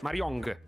Mariong.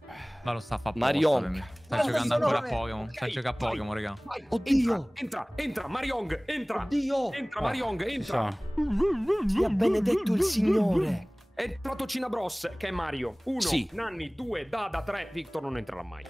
Ma lo sta a fare Marion. apposta per me. Sta Ma giocando ancora a Pokémon. Sta Ok, giocando a. Pokémon, raga. Vai, Oddio. Entra, entra, Mariong, entra. Oddio. Entra, Mariong, entra. Chissà. Sia benedetto il Signore. È entrato Cina Bros, che è Mario. Uno, Sì. Nanni, due, Dada, tre. Victor non entrerà mai.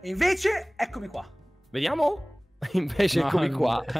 E invece, eccomi qua. Vediamo. Invece No, eccomi qua.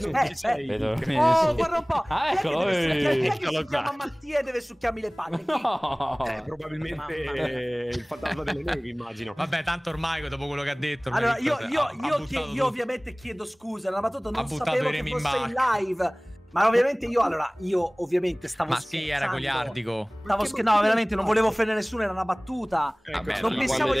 Eh, sei. Vedo. Oh, guarda un po'. Ah, Chi è che eccolo, deve succhiare- chi è che si qua. chiama Mattia e deve succhiarmi le palle? No. Eh, probabilmente eh, il fantasma delle nevi, immagino. Vabbè, tanto ormai dopo quello che ha detto. Allora, io, io, ha- ha io, buttato chie- io ovviamente chiedo scusa, la battuta non buttato sapevo che remi in fosse in live. Ma ovviamente io, allora, io ovviamente stavo Ma sì, era goliardico. Stavo battuta no, veramente, non volevo offendere nessuno, era una battuta. Ecco, Vabbè, non no, pensavo quando di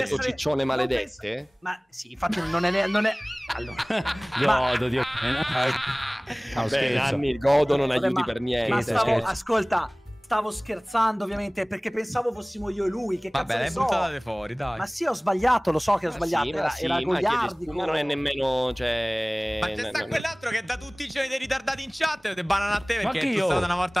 essere... ciccione maledette? pens- Ma sì, infatti non è... ne- Non è... Allora, Godo, Dio. No, Beh, scherzo. Nanni, il godo non Vabbè, aiuti ma- per ma niente. stavo, scherzo. ascolta, stavo scherzando ovviamente perché pensavo fossimo io e lui, che Vabbè, l'hai so. buttata fuori, dai. Ma sì, ho sbagliato, lo so che ho Ma sbagliato, sì, ma era, sì, era ma scusa, non è nemmeno, cioè... Ma c'è sta no, no. quell'altro che da tutti i giorni dei ritardati in chat e te banano a te Ma perché sei stata una volta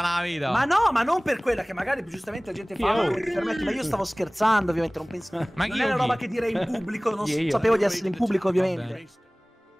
nella vita. Ma no, ma non per quella che magari giustamente la gente Chi fa, permetti, ma io stavo scherzando, ovviamente, non penso. Ma non è una roba che direi in pubblico, non sapevo di essere in pubblico, ovviamente.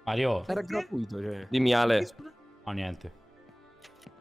Mario. Era gratuito, cioè. Dimmi Ale, No, niente.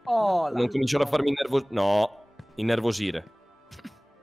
Oh, non comincerò a farmi innervosire. No, innervosire.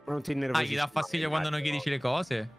Ma non ti Ah, innervosisci. gli dà fastidio quando non gli dici le cose?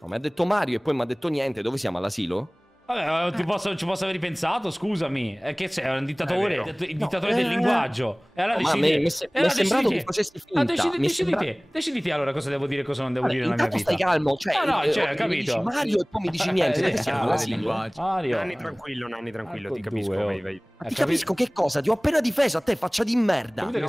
No, mi ha detto Mario e poi mi ha detto niente. Dove siamo? All'asilo? Vabbè, eh, ti posso, ci posso aver ripensato, scusami. È che sei un dittatore, il dittatore No, del eh, linguaggio. E allora decidi me- mi se- mi sembrato decidi che facessi Ah, finta. decidi, Mi è decidi sembra- te. Decidi te allora cosa devo dire e cosa non devo Allora, dire nella mia vita. stai calmo. Cioè, No, no, eh, cioè, capito. Mario e poi mi dici niente. Eh, siamo? ah, All'asilo? linguaggio. Mario. Nanni, tranquillo, Nanni, tranquillo, Ecco ti capisco. due, oh. vai, vai. Eh, Ti capi- capisco che cosa? Ti ho appena difeso a te, faccia di merda. Capito che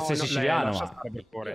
sei no, siciliano.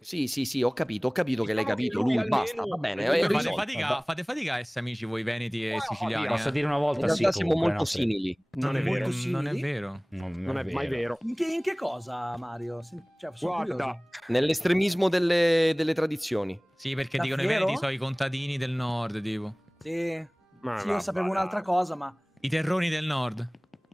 Sì, sì, sì, ho capito, ho capito che l'hai Diciamo capito. lui basta, va bene. Fate fatica, fate fatica a essere amici voi veneti e siciliani. Posso eh. dire una volta sì, realtà siamo molto no, simili. Non è vero. Molto Non è simili? vero. Non, Non è mai vero. In che, in che cosa, Mario? Cioè. Guarda, Nell'estremismo delle, delle tradizioni. Sì, perché dicono i Davvero? veneti sono i contadini del nord, tipo. Sì, ma sì va, io sapevo va, un'altra cosa, ma... I terroni del nord.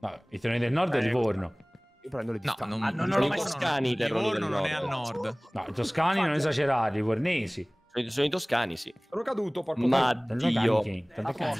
No, i terroni del nord è Eh, Livorno. Io prendo le No, distanze. non, Ah, non- non mai- toscani i terroni Livorno del non è nord. al nord. No, i toscani non esagerare, i livornesi. Sono, sono i toscani, sì. Sono caduto, porco Ma Dio. cani.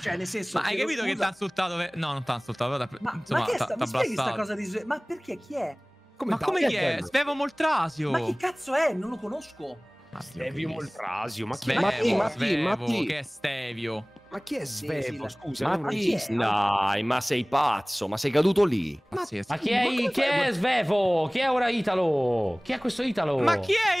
cioè, nel senso... Ma hai capito che ti scusa. ha insultato? No, non ti ha insultato. Ma, insomma, ma che sta, t'ha mi spieghi sta cosa di... Ma perché? Chi è? Ma come chi è? quello? Svevo Moltrasio. Ma chi cazzo è? Non lo conosco. Ma Stevio Moltrasio, ma chi Svevo, è? Matti, Matti, Svevo, Matti. che è Stevio. Ma chi è Svevo? Scusa, Ma non- chi è? Dai, ma sei pazzo, ma sei caduto lì. Ma, Ma chi è, come chi è Svevo? Chi è ora Italo? Chi è questo Italo? Ma chi è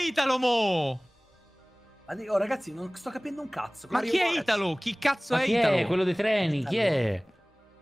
Italo Mo? Ma dico, oh, ragazzi, non sto capendo un cazzo. Ma Mario chi è. Italo? Chi cazzo Ma è chi Italo? è? Quello dei treni, chi è?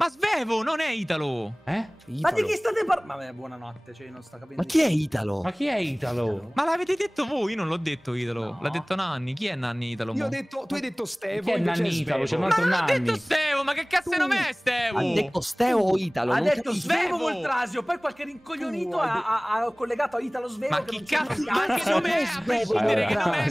Ma Svevo non è Italo. Eh? Ma di chi state parlando? Vabbè, buonanotte, cioè, non sto capendo. Ma chi è Italo? Ma chi è Italo? Ma l'avete detto voi? Io non l'ho detto Italo. No. L'ha detto Nanni. Chi è Nanni Italo? Io ho detto, tu hai detto Stevo, Chi è Nanni Italo? Svevo. C'è un Ma altro non ha detto Nanni. Stevo, ma che cazzo Tu- nome è Stevo? Ha detto Steo o Italo? Ha non detto. Svevo. Moltrasio, poi qualche rincoglionito ha, ha- ha collegato a Italo Svevo. Ma che chi cazzo? Ma che nome è? A Svevo, prescindere che nome è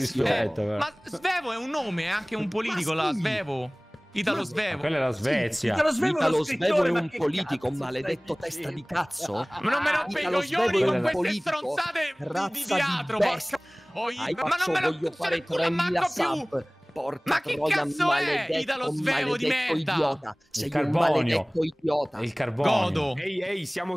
Svevo. Ma Svevo è un nome, è anche un politico là. Svevo. Italo Ma- Svevo. Quella è la Svezia. Italo Svevo è Italo Svevo è un politico, cazzo maledetto stai testa di cazzo. Ma non me Ah, rompere i Italo coglioni Svevo è con un queste politico, stronzate di, di razza di teatro, bestia. porca. Oh, Hai ma non me la voglio fare non manco 3000 più. sub. Porca Ma che troia, cazzo è Italo Svevo di merda? idiota. Sei un carbonio. idiota. Il carbonio. Godo. Ehi, ehi, siamo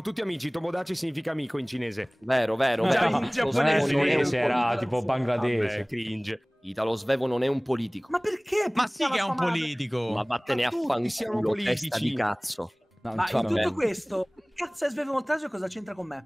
tutti amici. Tomodachi significa amico in cinese. Vero, vero, vero. in Italo giapponese un era tipo Vabbè, bangladese. cringe. Italo Svevo non è un politico. Ma perché? Ma sì che è un madre? politico. Ma vattene a fanculo, politici. testa di cazzo. No, Ma in tutto bene. questo, che cazzo è Svevo Moltrasio cosa c'entra con me?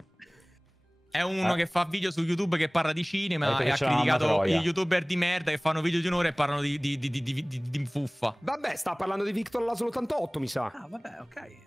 È uno Eh. che fa video su YouTube che parla di Eh, cinema perché e ha criticato gli youtuber di merda che fanno video di un'ora e parlano di, di, di, di, di, di, di fuffa. Vabbè, sta parlando di Victor Laslo 88, mi sa. Ah, vabbè, ok. Eh,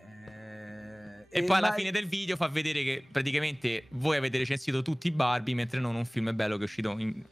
E eh, poi alla ma- fine del video fa vedere che praticamente voi avete recensito tutti i Barbie mentre non un film bello che è uscito in,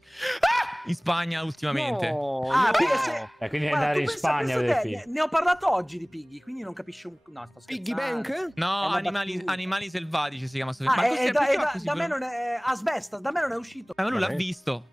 Ah! In Spagna ultimamente. No, Ah, no. se- Eh, quindi Guarda, andare in Spagna a vedere film. ne, ho parlato oggi di Piggy, quindi non capisci un... No, sto Piggy. Bank? No, È animali, animali selvatici si chiama sto Ah, Ma e, e da, e da- così da me non è... Asbestas, da me non è uscito. Eh, ma lui l'ha Vabbè. visto.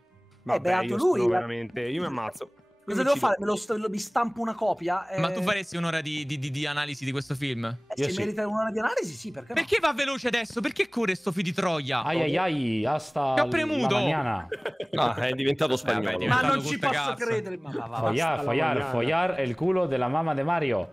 Vabbè, beato io lui, eh. veramente... Io mi ammazzo. Cosa devo fare? Me lo, st- lo- mi stampo una copia? Ma Eh, tu faresti un'ora di, di- di- di analisi di questo film? eh, se sì. merita un'ora di analisi, sì, perché no? Perché va veloce adesso? Perché corre sto fi di Troia? Ai ai ai, hasta Che ho premuto. la. Ah, è diventato Vabbè, spagnolo. è Ma diventato non ci posso cazzo. credere. Ma va, va, follar, mañana. follar è il culo della mamma de Mario.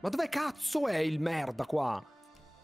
Ma dov'è cazzo è il merda qua?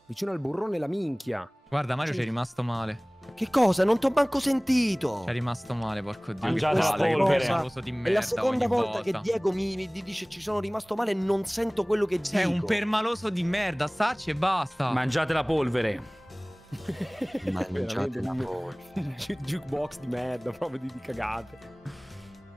Vicino al burrone la minchia. Guarda, Mario ci è rimasto male. Che cosa? Non t'ho manco sentito. Ci è rimasto male, porco dio. Mangiate la polvere. di È merda la seconda ogni volta che volta. Diego mi, mi dice ci sono rimasto male e non sento quello che Sei dico. un permaloso di merda, stacci e basta. Mangiate la polvere. Mangiate la polvere. jukebox di merda, proprio di, di cagate.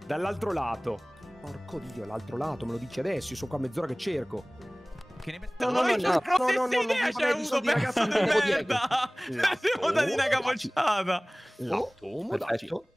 Dall'altro lato. Porco dio, l'altro lato, me lo dici adesso, io sono qua a mezz'ora che cerco. Che ne No, no, no, no, no, no, no, c'è vorrei avuto disodire, pezzo di merda. Siamo dati una capocciata. Lato, modaci. Perfetto.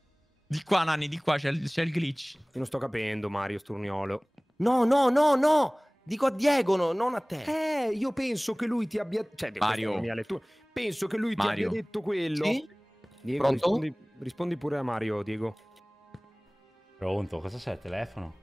Di qua, Nanni, di qua c'è il, c'è il glitch. Io non sto capendo, Mario Sturniolo. No, no, no, no. Dico a Diego, no, non a te. Eh, io penso che lui ti abbia... Cioè, Mario. mia lettura. Penso che lui Mario. ti abbia detto quello. Sì? Diego, Pronto? Rispondi, rispondi pure a Mario, Diego. Pronto, cosa sei? Telefono?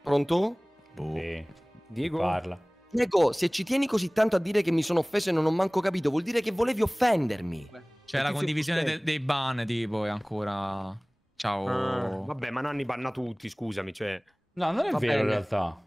Pronto? Boh. Sì, Diego? parla. Diego, se ci tieni così tanto a dire che mi sono offeso e non ho manco capito, vuol dire che volevi offendermi. C'è la Perché condivisione de- dei ban, tipo, e ancora... Ciao. Ah, vabbè, ma Nanni banna tutti, scusami, cioè... No, non è Va vero in bene. realtà.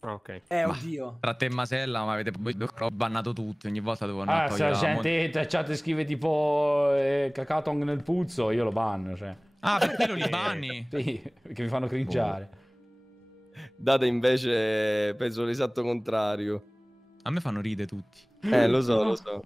Ah, ok. Eh, Ma- oddio. Tra te e Masella, ma avete ho bannato tutti. Ogni volta devo Ah, andare a se togliere la la gente in chat scrive tipo eh, cacatong nel puzzo, io lo banno, cioè. Ah, perché lo li banni? Sì, perché mi fanno cringiare. Date invece penso l'esatto contrario. A me fanno ride tutti. Eh, lo so, lo so.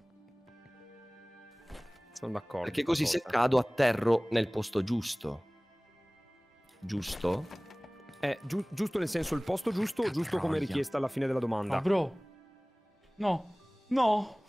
Sono d'accordo. Perché così se cado atterro nel posto giusto. Giusto? Eh, giu- giusto nel senso il posto giusto o giusto come richiesta alla fine della domanda? Ma bro. No. No.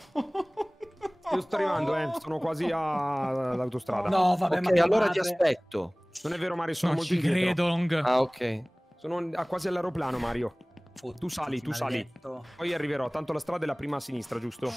Io sto arrivando, eh. Sono quasi a- all'autostrada. No, vabbè, ma ok, che allora ti madre. aspetto. Non è vero, Mario, sono Non molto ci credo, Long. Ah, ok. Sono a- quasi all'aeroplano, Mario. Fottiti, Tu sali, tu sali. Poi arriverò. Tanto la strada è la prima a sinistra, giusto?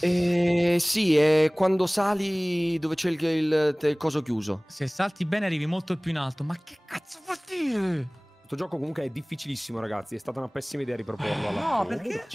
Eh, sì, è quando sali dove c'è il, il- il coso chiuso. Se salti bene arrivi molto più in alto. Ma che cazzo vuol dire? Questo gioco comunque è difficilissimo, ragazzi. È stata una pessima idea riproporlo. alla No, fine. perché?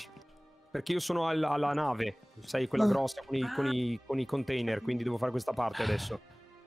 Perché io sono al- alla nave, sai, quella Ah. grossa con i, con, i, con i container, quindi devo fare questa parte adesso.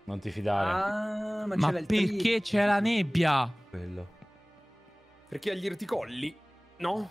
Non ti fidare. Ah, ma, Ma perché c'è la nebbia? Quello. Perché agli irticolli? No?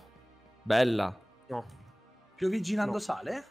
Bella. No, Pioviginando No. sale?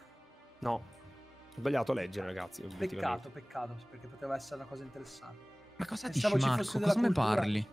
no. Ho sbagliato a leggere, ragazzi. Peccato, peccato, perché poteva essere una cosa interessante. Ma cosa Pensavo dici, ci Marco? Cosa me cultura. parli?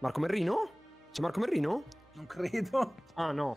Marco Merrino? C'è Marco Merrino? Non credo. Ah, no.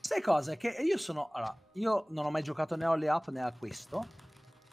Sai cosa? Che io sono. Allora, io non ho mai giocato né alle app né a questo.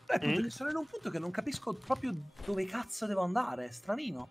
Però è appunto Mm. che sono in un punto che non capisco proprio dove cazzo devo andare. È stranino.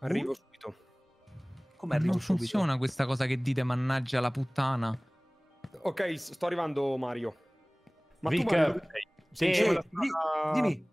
Arrivo subito. Come arrivo Non subito? funziona questa cosa che dite, mannaggia la puttana. Ok, sto arrivando, Mario. Ma tu, Vic, Mario, dove sei? Eh, strada- dimmi.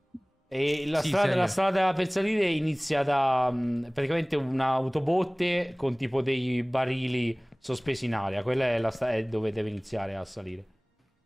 E la, Sì, strada, la strada per salire inizia da mh, praticamente un'autobotte con tipo dei barili sospesi in aria. Quella è, è dove deve iniziare a salire.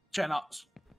Cioè, no.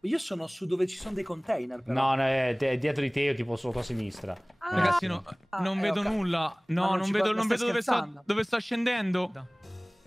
Io sono su dove ci sono dei container. Però. No, no, è, è dietro di te o tipo sotto a sinistra. Ah, Ragazzi, no- ah, non eh, vedo cap- nulla. Ma No, non non vedo, non vedo dove sto, scherzando? dove sto scendendo.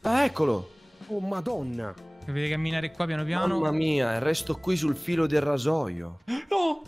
Ah, eccolo. Oh, madonna. Dovete camminare qua piano piano. Mamma mia, resto qui sul filo del rasoio. No!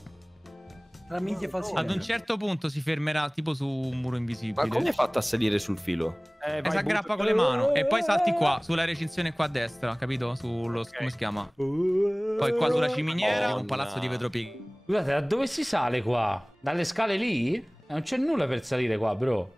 E falsi. Ad un certo punto si fermerà tipo su un muro Ma invisibile. come hai fatto a salire sul filo? Eh, E vai, si aggrappa con le mani. E poi salti qua, sulla recinzione qua a destra, capito? Sullo. Ok. come si chiama? Poi qua sulla ciminiera, un Madonna. palazzo di vetro piccolo. Scusate, da dove si sale qua? Dalle scale lì? Eh, Non c'è nulla per salire qua, bro.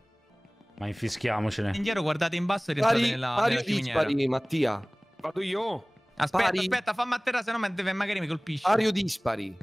Ma infischiamocene. Indietro, guardate in basso e rientrate Pari, nella, pari nella ciminiera. dispari, Mattia? Vado io? Aspetta, Pari. aspetta, fammi atterrare, se no magari mi colpisci. Pari o dispari?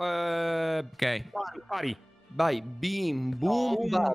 Eh, Ok. pari, pari. Vai, bim, boom, bam.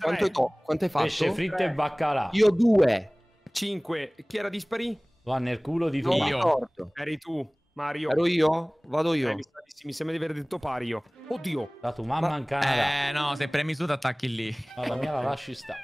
Quanto to- quanto hai Pesce fatto? fritto e baccalà. Io due. 5. Chi era dispari? Va nel culo di tu. Io. Eri tu, Mario. Ero io? Vado Eh, io. mi, sa di sì, mi sembra di aver detto pari io. Oddio. La tua mamma Ma- in Canada. Eh, no, se premi su ti attacchi lì. Mamma mia, la lasci sta.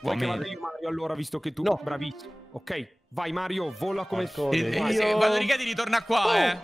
Vuoi che vada io, Mario, allora, visto che tu... No. Bravissimo. Ok, vai Mario, vola come... Marco, E- e- se- Io- quando ricadi ritorna qua, eh.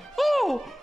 Oh!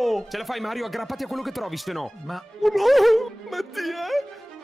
Oh! Ce la fai Mario, aggrappati a quello che trovi, se no. Ma Oh no, Mattia.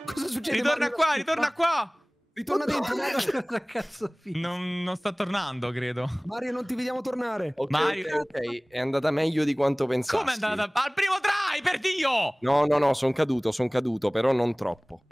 cosa succede? Ritorna Mario? qua, ritorna qua! Ritorna dentro, Mario. Cosa cazzo? Non, non sta tornando, credo. Mario, non ti vediamo tornare. Ok, Mario- ok, ok, è andata meglio di quanto pensassi. Come è andata? Al primo try, per Dio! No, no, no, sono caduto, sono caduto, però non troppo.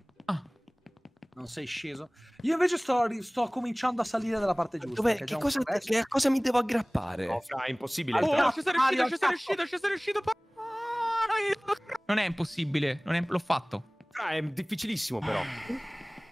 Ah, Non sei sceso. Io invece sto, sto cominciando a salire dalla parte giusta. Dov'è? che cosa, che- a cosa mi devo aggrappare? No, fra, è impossibile. Oh, ci sono Mario, riuscito, ci tappo. riuscito, ci sono riuscito. Ah, Non è impossibile, non è- l'ho fatto. Fra, è difficilissimo però.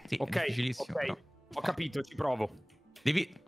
Sì, Ok, è difficilissimo. ok. però. Ho capito, ci provo. Devi...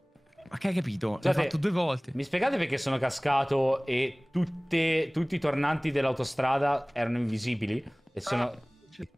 Ma che hai capito? L'hai fatto due volte. Mi spiegate perché sono cascato e tutte- tutti i tornanti dell'autostrada erano invisibili? E sono...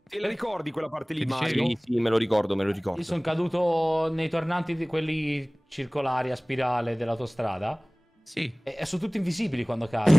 Te la ricordi quella parte lì, Mario? Sì, sì, me lo ricordo, me lo ricordo. Io sono caduto nei tornanti di quelli circolari a spirale dell'autostrada Sì. e, e sono tutti invisibili quando cado.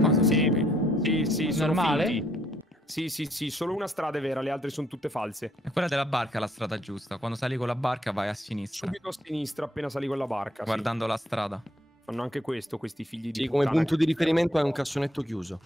Cosa Sì, sì. sì, sì, sono Normale? finti. Sì, sì, sì, solo una strada è vera, le altre sono tutte false. È quella della barca la strada giusta. Quando sali con la barca vai a sinistra. Subito a sinistra, appena sali con la barca. sì. Guardando la strada. Fanno anche questo, questi figli di Sì, come puttana punto che- di riferimento è un cassonetto chiuso.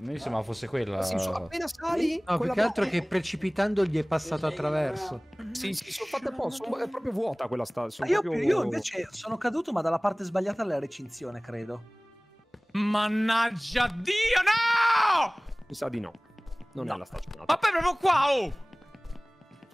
A me sembra fosse quella. Sì, so- appena sali... No, più che altro che precipitando gli è passato attraverso. Sì, sì, sono fatte apposta, è proprio vuota quella sono Io, proprio- io invece sono caduto, ma dalla parte sbagliata della recinzione, credo. Mannaggia Dio, no! Mi sa di no. Non No. è la staccionata. Ma poi proprio qua, oh!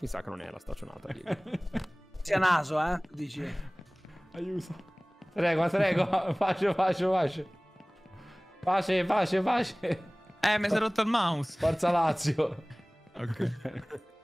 Mi sa che non è la staccionata. lì. Sia naso, eh? Dici. Aiuto. Prego, prego. Faccio, faccio, faccio. Pace, pace, pace. Eh, mi si è rotto il mouse. Forza Lazio. Ok.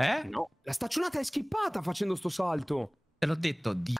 Eh? no, la staccionata è skippata facendo sto salto. Te l'ho detto, Dio,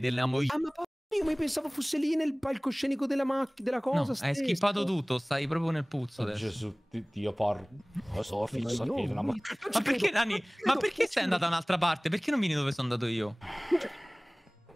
della mo- Ah, ma io mi pensavo fosse lì nel palcoscenico della macchina, della cosa. No, hai stesso. skippato tutto, stai proprio nel puzzo adesso. Gesù, di- Dio por... Lo so, Ma fisso, io- che una- non ci Ma perché, credo. Ci Ma perché sei andato da un'altra parte? Perché non vieni dove sono andato io?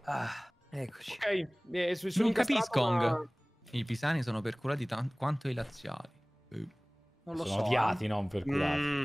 Ah, Eccoci. Ok, eh, sono Non capisco, ma-. I pisani sono perculati tan- quanto i laziali. Eh, non lo sono so. odiati, eh. non perculati. Mm.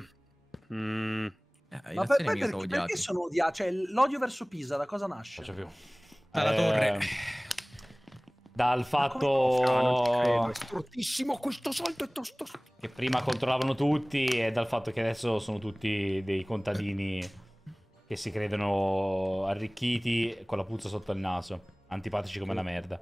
Mm. eh, Ma per, sono perché, perché sono odiati? Cioè, l'odio verso Pisa da cosa nasce? Faccio più. Dalla torre. Dal Ah, non fatto credo, è stortissimo questo salto è tosto. che prima controllavano tutti e dal fatto che adesso sono tutti dei contadini che si credono arricchiti con la puzza sotto il naso. Antipatici come la merda.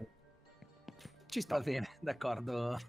Ci Va sta. bene, d'accordo.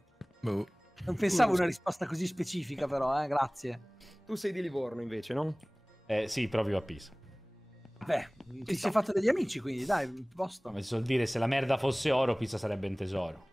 Boh. Non pensavo una risposta così specifica, però, eh, grazie. Tu sei di Livorno invece, no? Eh sì, proprio a Pisa. Beh, ti sei fatto degli amici, quindi dai, posto. Come si suol dire, se la merda fosse oro, Pisa sarebbe un tesoro.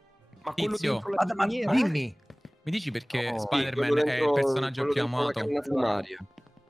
Ma quello Tizio. dentro la Ma- ma miniera, Dimmi, Mi dici perché No. Spider-Man quello è il dentro- personaggio più dentro amato?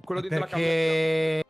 quello dentro la camera. perché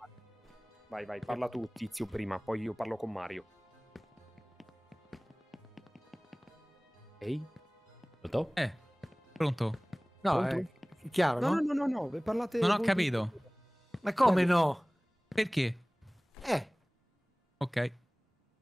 Vai, vai, parla tu, tizio, prima, poi io parlo con Mario. Ehi? Pronto? Eh, pronto? no, Pronto? è chiaro, No, no? no, no, no, no, parlate Non ho voi- capito. Ma come no? Perché? Eh, Ok.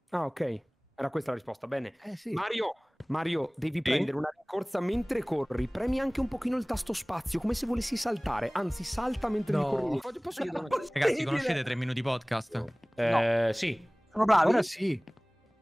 Ah, ok. Era questa la risposta. Bene. eh sì. Mario, Mario, devi prendere una rincorsa mentre corri. Premi anche un pochino il tasto spazio, come se volessi saltare. Anzi, salta mentre No. corri. Posso una cosa? Ragazzi, conoscete 3 minuti podcast? Eh, sì. Sono bravi? Ora sì.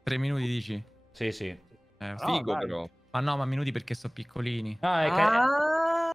3 minuti dici? Sì, sì. Eh, Figo dai. però. Ma no, ma minuti perché sono piccolini. No, è. Ah,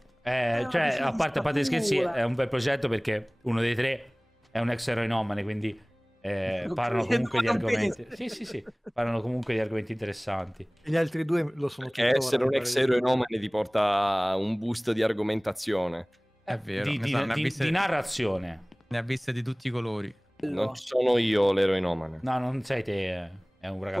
Eh, cioè, a parte, a parte scherzi, è un bel progetto perché uno dei tre è un ex eroinomane, quindi eh, parlano comunque di argomenti. penso. Sì, sì, sì, parlano comunque di argomenti interessanti. E gli altri due lo sono tuttora, essere un ex pare di- eroinomane ti porta un boost di argomentazione. È vero. Di, ne di- di- viste, di narrazione. ne ha viste di tutti i colori. Non sono io l'eroinomane. No, non sei te, eh, è un ragazzo.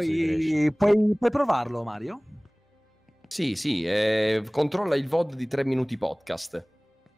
Puoi, puoi, puoi provarlo, Mario? Sì, sì, eh, controlla il VOD di 3 minuti podcast.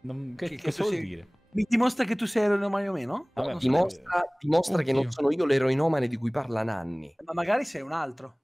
Non- che, Che- che vuol sei- dire? Mi dimostra che tu sei eroinomane o meno? Vabbè, so. Dimostra, dimostra che non sono io l'eroinomane di cui parla Nanni. Ma magari sei un altro.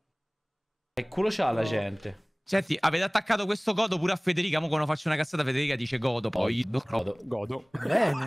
Che culo c'ha la No. gente? Senti, avete attaccato questo godo pure a Federica. Mo quando faccio una cazzata, Federica dice godo. Poi. Godo. Godo. Bene.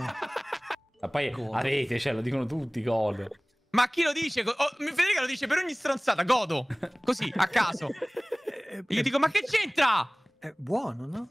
Ma poi Godo. avete, cioè, lo dicono tutti, godo. Ma chi lo dice? Oh, Federica lo dice per ogni stronzata. Godo. Così, a caso. Eh, E io dico, ma che c'entra? È buono, no?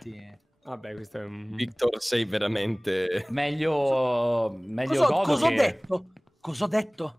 Sì. Vabbè, questo è un... Victor, sei veramente... Meglio, meglio Cosa, godo cosa ho che... detto? Cosa ho detto?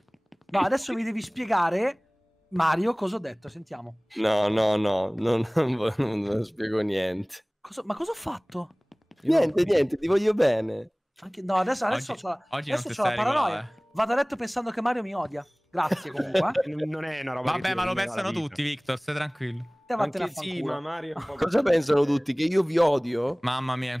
No, adesso mi devi spiegare, Mario, cosa ho detto. Sentiamo. No, no, no, non, non, non spiego niente. Cosa- ma cosa ho fatto? Non Niente, niente, ti voglio bene. Anche- no, adesso, adesso Oggi- la, oggi non adesso c'ho la paranoia. regolare. Vado a letto pensando che Mario mi odia. Grazie comunque. eh. Non- è una roba Vabbè, ma lo pensano tutti, Victor, stai tranquillo. Te vattene Anche a sì, ma Mario Cosa pensano tutti? Che io vi odio? Mamma mia, è un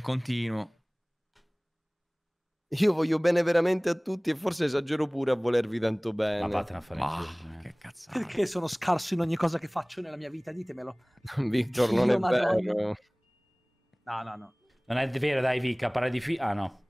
continuo. Io voglio bene veramente a tutti e forse esagero pure a volervi tanto bene. Ma vattene a fare in Ah, culo, che cazzata. Perché sono scarso in ogni cosa che faccio nella mia vita? Ditemelo. Victor, non Dio è Madonna. vero. No, no, no. Non è vero, dai, Vic, parla di fi... Ah, no.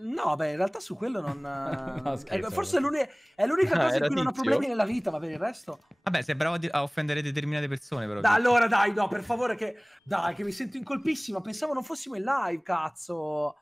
No, beh, in realtà su quello non... No, eh, scherzo. forse è, l'uni- è l'unica Ah, cosa in era cui non ho problemi nella vita, ma per il resto... Vabbè, sei bravo a offendere determinate persone, però. Victor. allora dai, no, per favore che... Dai, che mi sento incolpissima. Pensavo non fossimo in live, cazzo.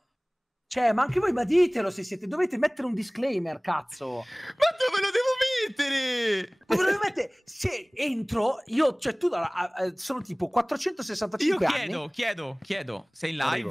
Cioè, ma anche voi, ma ditelo se siete... Dovete mettere un disclaimer, cazzo. Ma dove lo devo mettere? Mette? Se entro, io, cioè tu, eh, sono tipo Io 465 anni. chiedo, chiedo, chiedo. Sei in Arrivo.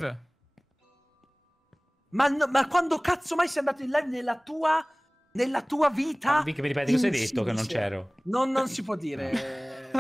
Ma, no- ma quando cazzo mai sei andato in live nella tua, nella tua vita? Ah, Vic, mi ripeti cosa hai detto che non c'ero? Non, non si può dire.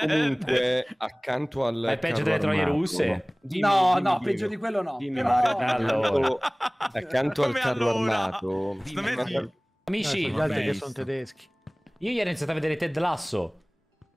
Comunque, accanto al. Ma è peggio delle troie russe? Dimmi, no, dimmi, no, dimmi. peggio di quello no. Dimmi, Però-. Allora. Accanto, al carro allora? armato. Sì. Amici, gli altri che sono tedeschi. io ieri ho iniziato a vedere Ted Lasso.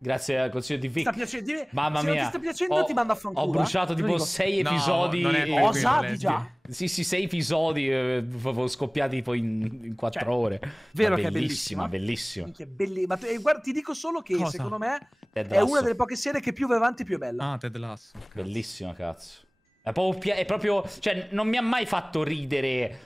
Grazie al consiglio di Vic. piacendo? Mamma se mia. non ti sta piacendo ho, ti mando a fanculo. Ho bruciato eh. Lo tipo dico. sei No, episodi. non è eh, Cosa? Leslie. Già? Sì, sì, sei episodi eh, scoppiati tipo in, in quattro Cioè, ore. vero che è bellissima, bellissima? bellissima. Minchia, belli- Ma te- guarda, ti dico solo che Cosa? secondo me Ted è una delle poche serie che più va avanti più è bella. Ah, Ted Lasso. Bellissima, cazzo. È proprio, è proprio- Cioè, non mi ha mai fatto ridere.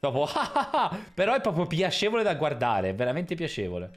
Ah, però è proprio piacevole da guardare. È veramente piacevole.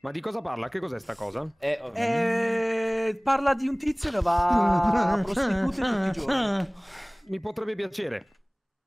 Ma di cosa parla? Che cos'è sta cosa? È- Eh, parla di un tizio che va a prostitute tutti i giorni. Mi potrebbe piacere.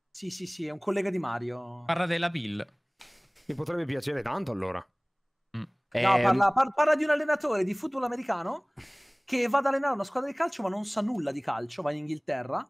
Sì, sì, sì, è un collega di Mario. Parla della pill. Mi potrebbe piacere tanto allora. è- No, parla, par- parla di un allenatore di football americano che va ad allenare una squadra di calcio ma non sa nulla di calcio, va in Inghilterra.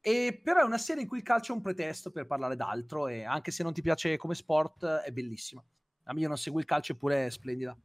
E però è una serie in cui il calcio è un pretesto per parlare d'altro e anche se non ti piace come sport è bellissima. A me io non seguo il calcio eppure è splendida.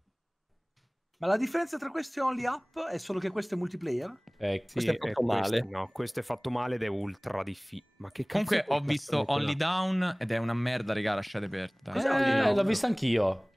Ma la differenza tra questo e Only Up è solo che questo è multiplayer. eh, Questo è fatto male. no, questo è fatto male ed è ultra difficile. Ma che cazzo Comunque è ho visto Only là? Down ed è una merda, raga, lasciate perdere. Cos'è eh, l'ho vista anch'io.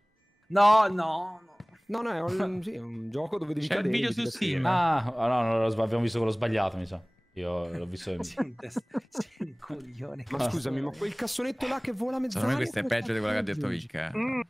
No, no, no. No, no, è un, sì, è un gioco dove devi C'è il cadere. video devi su cadere. Steam. Ah, ah, no, no, abbiamo visto quello sbagliato, mi sa. Io l'ho visto. Test- sei coglione. Ma scusami, ma quel cassonetto là che vola a mezz'aria... Secondo me questo è peggio di quello che ha detto Vic. eh. Mm.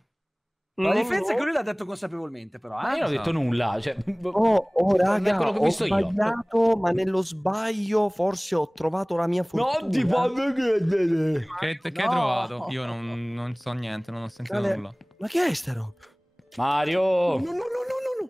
La differenza è che lui l'ha detto consapevolmente, però. Ma Eh? io non ho detto No. nulla. Cioè, Oh, oh è raga, quello che ho ho visto io. sbagliato, ma nello sbaglio forse ho trovato la mia fortuna. non ti fa vedere. Che, che hai No. trovato? Io non, non so niente, non ho sentito Cale- nulla. Ma che è sta roba? Mario. No, no, no, no, no,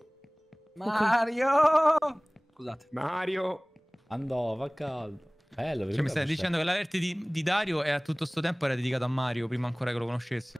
no. Mario! Scusate. Mario... Andò, fa caldo. Bello, Cioè, mi stai dicendo che l'alert di, di Dario è a tutto sto tempo era dedicato a Mario prima ancora che lo conoscessi.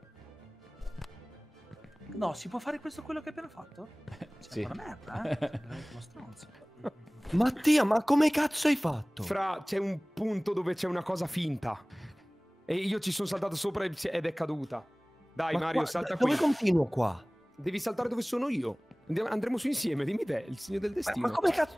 No, si può fare questo quello che hai appena fatto? Sei Sì. una merda, eh? Veramente uno stronzo. Mattia, ma come cazzo hai fatto? Fra, c'è un punto dove c'è una cosa finta. E io ci sono saltato sopra ed è caduta. Dai, Ma Mario, qua- salta dove qui. continuo qua? Devi saltare dove sono io. Andremo su insieme, dimmi te, il segno del Ma, destino. ma come cazzo,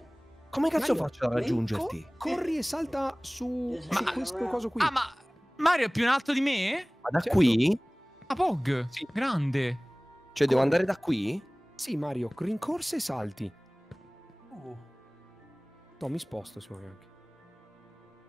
come cazzo Mario, faccio a raggiungerti? co- corri e salta su, su Ma- questo coso qui. Ah, ma Mario è più in alto di me? Ma da certo. qui? Ah, Pog! Sì. Grande! Cioè, devo andare da qui? Sì, Mario, rincorsa e salti. Oh. No, mi sposto, muove anche.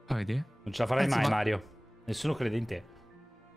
Fa vedere? Non ce la farai Anzi, mai, ma- Mario. Nessuno crede in te.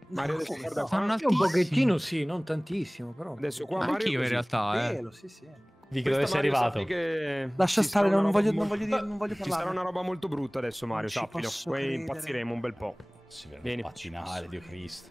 Mario, adesso guarda qua. Un pochettino sì, non tantissimo, però. Adesso qua anch'io in realtà, eh. Velo, sì, sì. Questa dove sei Mario arrivato? che Lascia ci stare, sarà non una voglio, roba non voglio molto- dire, non voglio Ci sarà parlare. una roba molto brutta adesso, Mario, sappilo. Poi impazziremo un bel po'. Sì, per Vieni. vaccinare, Dio Cristo.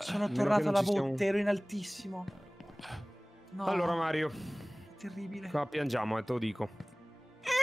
Sono che tornato alla botte, ero in altissimo. No, Allora, Mario, terribile. qua piangiamo, eh, te lo dico.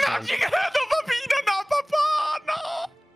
Non ci credo, papino! No, papà!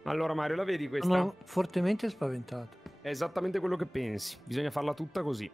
No! Allora, Mario, la vedi questa? Sono fortemente spaventato. È esattamente quello che pensi. Bisogna farla tutta così.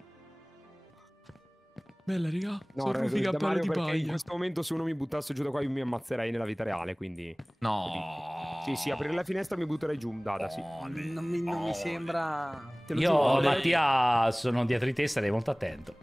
Bella, raga. No, sono figa bella di paglia. In questo momento se uno mi buttasse giù da qua io mi ammazzerei nella vita reale, quindi... No. Sì, sì, aprire la finestra mi butterei giù, Dada, sì. Oh, non mi, non mi sembra... Te lo io, giuro, Mattia, sono dietro di te, sarei molto attento.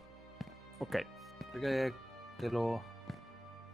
Ok. Perché te lo...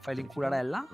Fai l'incularella?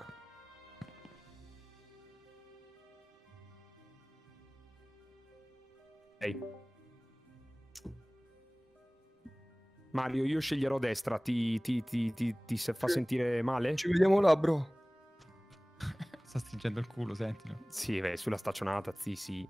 Ehi. Hey. Mario, io sceglierò destra. Ti, ti, ti, ti, ti se- fa Sì. sentire male? Ci vediamo là, bro. Sta stringendo il culo, sentilo. Sì, beh, sulla staccionata, sì, sì.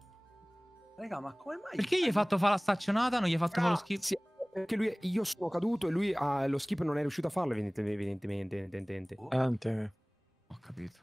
Raga, ma come mai? Perché gli hai fatto fare la staccionata? Non gli hai fatto fare lo Ah, skip? sì, perché lui, io sono caduto e lui ah, lo skip non è riuscito a farlo, evidente- evidentemente. evidentemente. Oh, Ante. Ho capito.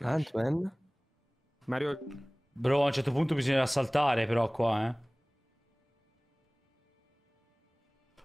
Ant-Man? Mario, Bro, a un certo punto bisognerà saltare però qua, eh.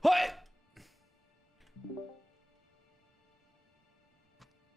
Eh!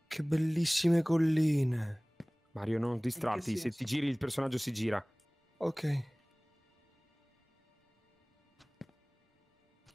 Che bellissime colline. Mario, non distratti. Se ti giri, il personaggio si gira. Ok.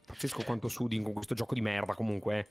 Pazzesco quanto sudi con questo gioco di merda, comunque. eh.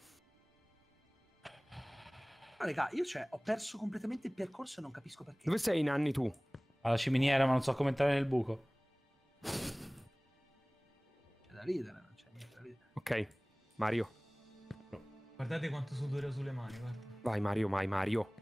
Ma raga, io cioè, ho perso completamente il percorso e non capisco perché. Dove sei in anni tu? Alla ciminiera, ma non so come entrare nel buco. C'è da ridere, Ok, Mario. Guardate quanto sudore ho sulle mani, guarda. Vai, Mario, vai, Mario.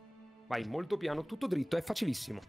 Vai molto piano, tutto dritto, è facilissimo.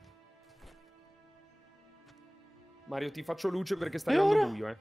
Mario, ti faccio luce perché stai andando buio, eh.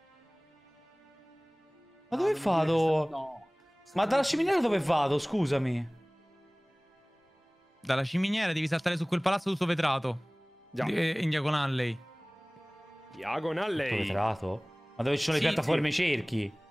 Ma dove vado? No. Ma dalla ciminiera dove vado? Scusami. Dalla ciminiera devi saltare su quel palazzo tutto vetrato. Già. Eh, in diagonale. Diagonale. Tutto vetrato? Ma dove ci sono Sì, le piattaforme cerchi?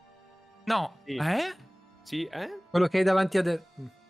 No, Sì. eh? Sì, eh? Quello che hai davanti a... De-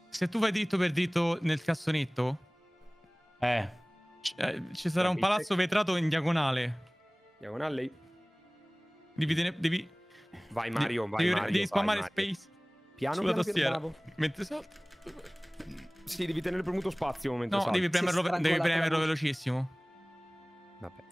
Se tu vai dritto per dritto nel cassonetto, Eh. c- eh, ci sarà un palazzo vetrato in diagonale. Diagonale. Devi, tenere- devi, Vai, Mario, devi, vai, devi, Mario. devi vai, spammare Mario. space Piano, sulla piano, tastiera. Mentre salti. Sì, devi tenere premuto spazio mentre No, salti. devi premerlo, devi premerlo velocissimo. Vabbè.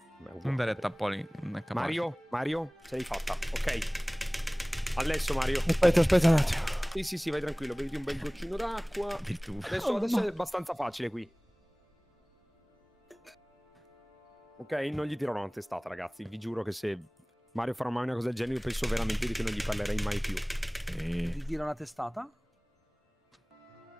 Non dare a tappoli. Mario, Mario, ce l'hai fatta. Ok. Adesso, Mario. Aspetta, aspetta un attimo. Sì, sì, sì, vai tranquillo. Bevi un bel goccino d'acqua. Virtù. Adesso, adesso è abbastanza facile qui. Ok, non gli tirerò una testata, ragazzi. Vi giuro che se Mario farà mai una cosa del genere, io penso veramente che non gli parlerei mai più. Ti tiro una testata?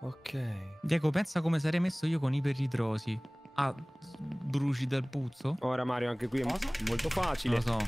Ok. Diego, pensa come sarei messo io con iperidrosi. Ah, bruci dal puzzo? Ora, Mario, anche qui è Cosa? molto facile. lo so.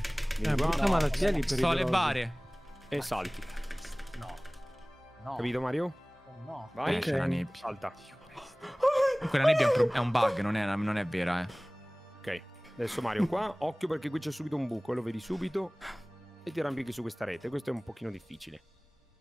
Eh, brutta malattia per Sto alle bare. E salti. No. No. Capito, Mario? Oh, no. Vai. Eh, c'è la nebbia. Salta. Comunque la nebbia è un, è un bug, non è, non è vera, eh. Ok. Adesso, Mario, qua. Occhio perché qui c'è subito un buco. Lo vedi subito. E ti arrampichi su questa rete. Questo è un pochino difficile.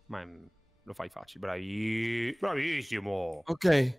Ma mm, lo fai facile. Bravi. Bravissimo. Ok.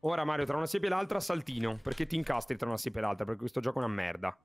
Ora, Mario, tra una siepe e l'altra, saltino. Perché ti incastri tra una siepe e l'altra? Perché questo gioco è una merda.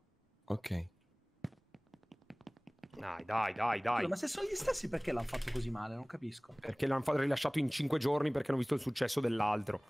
Ok. Dai, dai, dai, dai. Ma se sono gli stessi, perché l'hanno fatto così male? Non capisco. Perché l'hanno fatto rilasciato in 5 giorni perché hanno visto il successo dell'altro.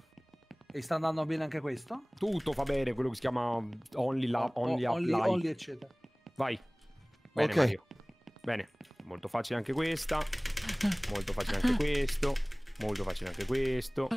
E sta andando bene anche questo? Tutto fa bene, quello che si chiama Only, la, only, O- Up only, only, eccetera. Vai. Bene, Ok. Mario. Bene. Molto facile anche questa. Molto facile anche questo. Molto facile anche questo.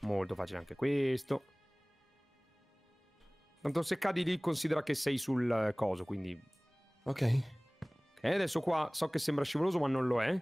Molto facile anche questo. Tanto se cadi lì considera che sei sul eh, coso, quindi... Ok. Ok, adesso qua so che sembra scivoloso ma non lo è.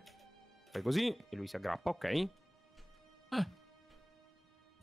Fai così e lui si aggrappa, ok.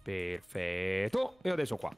Perfetto. E adesso qua.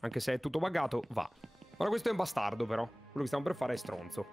Anche se è tutto buggato, va. Ora questo è un bastardo però. Quello che stiamo per fare è stronzo.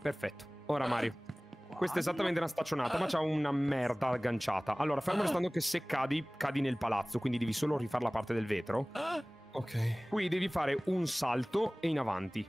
Perfetto. Ora Mario. Questa è esattamente una staccionata, ma c'ha una merda agganciata. Allora, fermo restando che se cadi, cadi nel palazzo, quindi devi solo rifare la parte del vetro. Ok. Qui devi fare un salto e in avanti.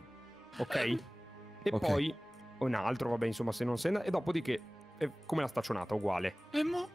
Ok? E Ok. poi un altro, vabbè, insomma, se non sei... E dopodiché è come la staccionata, uguale. E mo?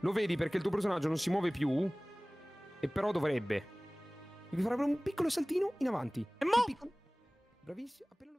Lo vedi perché il tuo personaggio non si muove più, e però dovrebbe. Devi fare un piccolo saltino in avanti. E mo? Piccolo- Bravissimo. Appena